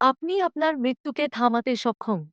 আপনি আপনার মৃত্যুকে থামাতে সক্ষম।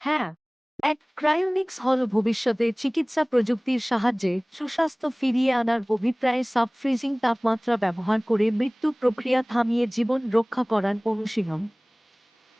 হ্যাঁ এক ক্রায়োনিক্স হল ভবিষ্যতে চিকিৎসা প্রযুক্তির সাহায্যে সুস্বাস্থ্য ফিরিয়ে আনার অভিপ্রায়ে সাবফ্রিজিং তাপমাত্রা ব্যবহার করে মৃত্যু প্রক্রিয়া থামিয়ে জীবন রক্ষা করার অনুশীলন।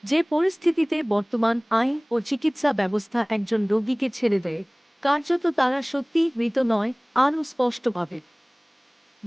যে পরিস্থিতিতে বর্তমান আইন ও চিকিৎসা ব্যবস্থা একজন রোগীকে ছেড়ে দেয়, কার্যত তারা সত্যিই মৃত নয়, আরও স্পষ্টভাবে।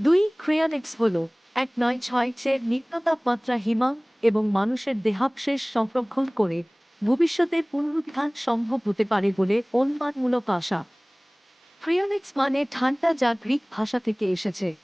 দুই ক্রিয়ানিক্স হল এক নয় ছয় চের নিম্ন তাপমাত্রা হিমাঙ্ক এবং মানুষের দেহাবশেষ সংরক্ষণ করে ভবিষ্যতে পুনরুত্থান সম্ভব হতে পারে বলে অনুমানমূলক আশা। ক্রিয়নিক্স মানে ঠান্ডা যা গ্রিক ভাষা থেকে এসেছে।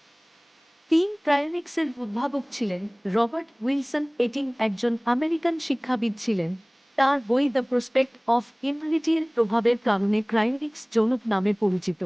তিন ক্রায়োনিক্সের উদ্ভাবক ছিলেন রবার্ট উইলসন এটিং একজন আমেরিকান শিক্ষাবিদ ছিলেন। তার বই দ্য প্রসপেক্ট অফ ইমিউনিটির প্রভাবের কারণে ক্রায়োনিক্স জনক নামে পরিচিত।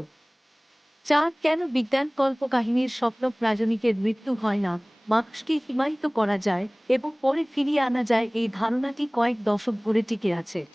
চার কেন বিজ্ঞান কল্পকাহিনীর স্বপ্ন প্রাজনিকের মৃত্যু হয় না? মানুষকে হিমায়িত করা যায় এবং পরে ফিরিয়ে আনা যায় এই ধারণাটি কয়েক দশক ধরে টিকে আছে।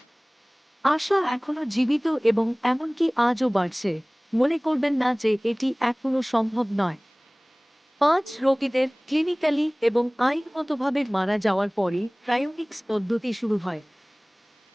আশা এখনও জীবিত এবং এমনকি আজও বাড়ছে। মনে করবেন না যে এটি এখনও সম্ভব নয়। পাঁচ রোগীদের ক্লিনিক্যালি এবং আইনগতভাবে মারা যাওয়ার পরই ক্রায়োনিক্স পদ্ধতি শুরু হয়।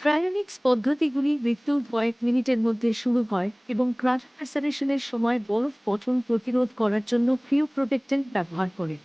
ক্রায়োনিক্স পদ্ধতিগুলি মৃত্যুর কয়েক মিনিটের মধ্যে শুরু হয় এবং ক্রায়োসারেশনের সময় বরফ পঠন প্রতিরোধ করার জন্য ফিউ প্রোটেক্টেন্ট ব্যবহার করে।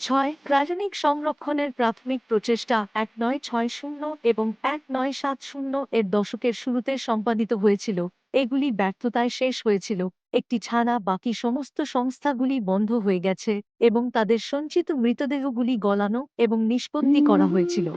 ছয় ক্রায়োনিক সংরক্ষণের প্রাথমিক প্রচেষ্টা এক নয় ছয় শূন্য এবং এক নয় সাত শূন্য এর দশকের শুরুতে সম্পাদিত হয়েছিল। এগুলি ব্যর্থতায় শেষ হয়েছিল। একটি ছাড়া বাকি সমস্ত সংস্থাগুলি বন্ধ হয়ে গেছে এবং তাদের সঞ্চিত মৃতদেহগুলি গলানো এবং নিষ্পত্তি করা হয়েছিল।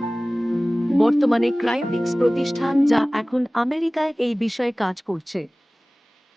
বর্তমানে ক্রায়োনিক্স প্রতিষ্ঠান যা এখন আমেরিকায় এই বিষয়ে কাজ করছে।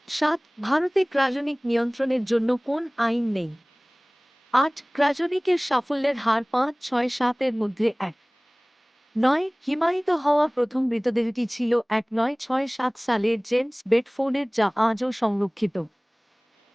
সাত, ভারতে ক্রাজনিক নিয়ন্ত্রণের জন্য কোন আইন নেই? আট ক্রাজনিকের সাফল্যের হার পাঁচ, ছয় সাতের মধ্যে এক। নয়, হিমায়িত হওয়া প্রথম মৃতদেহটি ছিল এক, নয়, ছয়, সাত সালে জেমস বেডফোর্ডের যা আজও সংরক্ষিত।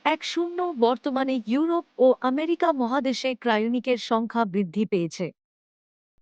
এক, শূন্য, বর্তমানে ইউরোপ ও আমেরিকা মহাদেশে ক্রায়োনিকের সংখ্যা বৃদ্ধি পেয়েছে।